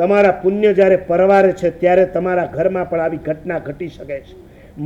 તમારા પુણ્ય જ્યારે પરવારે છે, ત્યારે તમારા ઘરમાં પણ આવી ઘટના ઘટી શકે છે.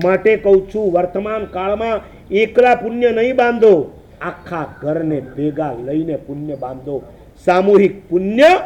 માટે કહું છું, વર્તમાન કાળમાં એકલા પુણ્ય નહીં બાંધો, આખા ઘરને ભેગા લઈને પુણ્ય બાંધો. સામૂહિક પુણ્ય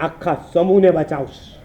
આખા સમૂહને બચાવશે.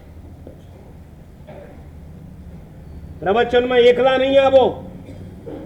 પ્રવચનમાં એકલા નહીં આવો,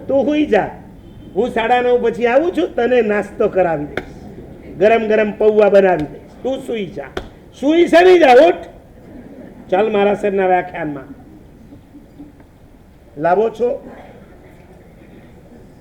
તું હુઈ જા. હું સાડા નવ પછી આવું છું, તને નાસ્તો કરાવી દઈશ. ગરમ ગરમ પૌવા બનાવી દઈશ. તું સુઈ જા. સુઈ સરી જા ઉઠ. ચાલ મારા સરના વ્યાખ્યાનમાં. લાવો છો?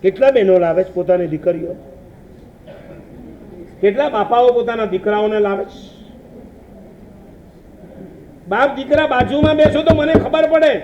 કેટલા બહેનો લાવે છે પોતાની દીકરીઓ? કેટલા બાપાઓ પોતાના દીકરાઓને લાવે છે? બાપ દીકરા બાજુમાં બેસો તો મને ખબર પડે.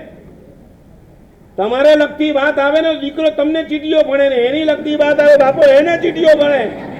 તમારે લગતી વાત આવે ને દીકરો તમને ચીટીઓ ભણે ને, એની લગતી વાત આવે, બાપો એને ચીટીઓ ભણે.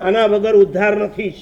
આના વગર ઉદ્ધાર નથી જ.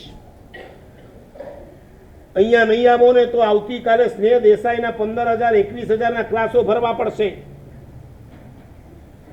અહીંયા નહીં આવો ને તો આવતીકાલે સ્નેહ દેસાઈના પંદર હજાર એકવીસ હજારના ક્લાસો ભરવા પડશે.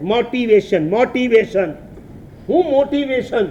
મોટિવેશન મોટિવેશન હું મોટિવેશન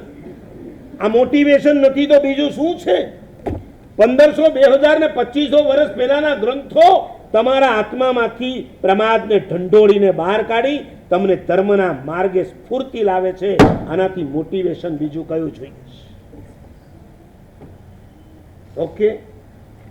આ મોટિવેશન નથી તો બીજું શું છે? પંદરસો બે હજાર ને પચીસો વર્ષ પહેલાના ગ્રંથો તમારા આત્મામાંથી પ્રમાદને ઢંઢોળીને બહાર કાઢી તમને ધર્મના માર્ગે સ્ફૂર્તિ લાવે છે. આનાથી મોટિવેશન બીજું કયું જોઈએ? ઓકે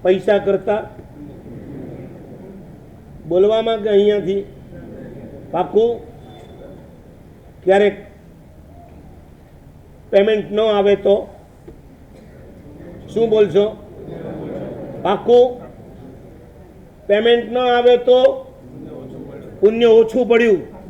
પૈસા કરતા? બોલવામાં કે અહીંયાથી? પાકું? ક્યારેક પેમેન્ટ ન આવે તો? શું બોલશો? પાકું? પેમેન્ટ ન આવે તો? પુણ્ય ઓછું પડ્યું.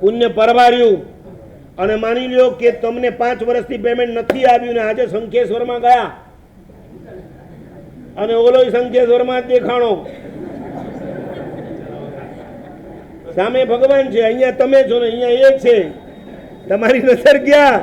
પુણ્ય પરવાર્યું અને માની લ્યો કે તમને પાંચ વર્ષથી પેમેન્ટ નથી આવ્યું ને આજે શંખેશ્વરમાં ગયા. અને ઓલો શંખેશ્વરમાં જ દેખાણો. સામે ભગવાન છે, અહીંયા તમે છો ને, અહીંયા એ છે. તમારી નજર ક્યાં?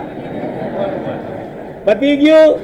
પતી ગયું?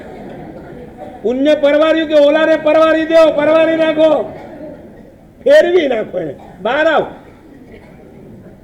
પુણ્ય પરવાર્યું કે ઓલાને પરવારી દો? પરવારી નાખો. ફેરવી નાખો એને. બહાર આવ.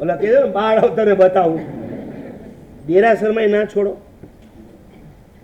ઓલા કીધું ને, બાળ આવ તને બતાવું દેરાસરમાં ના છોડો.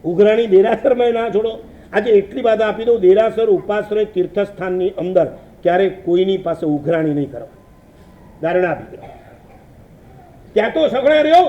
ઉઘરાણી દેરાસરમાં ના છોડો. આજે એટલી વાત આપી દઉં દેરાસર ઉપાશ્રય તીર્થસ્થાનની અંદર ક્યારેય કોઈની પાસે ઉઘરાણી નહીં કરવા. ધારણા આપી દો ત્યાં તો સગણા રહ્યો.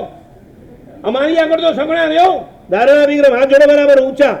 અમારી આગળ તો સગણા રહ્યો. ધારણા વિગ્રહ હાથ જોડે બરાબર, ઊંચા.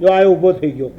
જો આ ઊભો થઈ ગયો.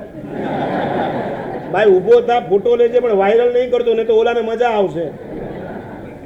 ભાઈ, ઊભો થા, ફોટો લેજે, પણ વાયરલ નહીં કરતો ને તો ઓલાને મજા આવશે.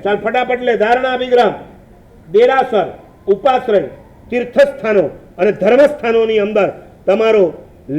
ચાલ ફટાફટ લે, ધારણા વિગ્રહ દેરાસર, ઉપાશ્રય, તીર્થસ્થાનો અને ધર્મસ્થાનોની અંદર તમારો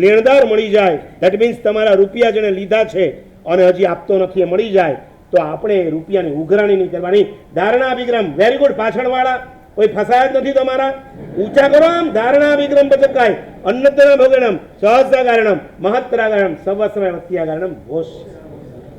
લેણદાર મળી જાય. દેટ મીન્સ તમારા રૂપિયા જેને લીધા છે અને હજી આપતો નથી, એ મળી જાય, તો આપણે રૂપિયાની ઉઘરાણી નહીં કરવાની. ધારણા અભિગ્રમ વેરી ગુડ પાછળવાળા, કોઈ ફસાયા જ નથી તમારા? ઊંચા કરો આમ, ધારણા વિગ્રમ બચકાય અન્નતના ભગણમ સહસ્રાગારણમ મહત્રાગારણમ સવસ્ર વત્યાગારણમ ઘોષ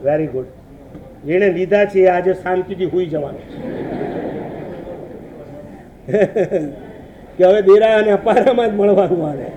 વેરી ગુડ જેણે લીધા છે આજે શાંતિથી હોઈ જવાનું. કે હવે દેરા અને અપારામાં જ મળવાનું આને.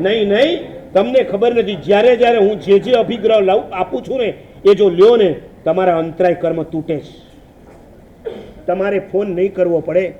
નહીં નહીં, તમને ખબર નથી, જ્યારે જ્યારે હું જે જે અભિગ્રહ લાવ, આપું છું ને, એ જો લ્યો ને, તમારા અંતરાય કર્મ તૂટે છે તમારે ફોન નહીં કરવો પડે.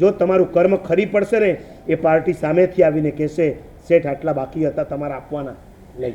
જો તમારું કર્મ ખરી પડશે ને, એ પાર્ટી સામેથી આવીને કહેશે, શેઠ, આટલા બાકી હતા, તમારા આપવાના. લઈ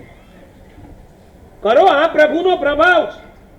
કરો આ પ્રભુનો પ્રભાવ.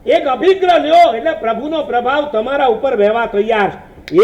એક અભિગ્રહ લ્યો, એટલે પ્રભુનો પ્રભાવ તમારા ઉપર વહેવા તૈયાર.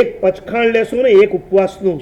એક પચખાણ લેશો ને, એક ઉપવાસનું.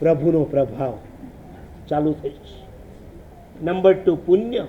પ્રભુનો પ્રભાવ. ચાલુ થઈ જશે. નંબર ટુ પુણ્ય.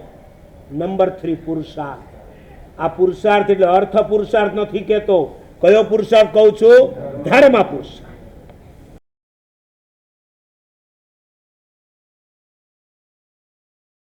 નંબર થ્રી પુરુષાર્થ. આ પુરુષાર્થ એટલે અર્થ પુરુષાર્થ નથી કહેતો. કયો પુરુષાર્થ કહું છું? ધર્મ પુરુષાર્થ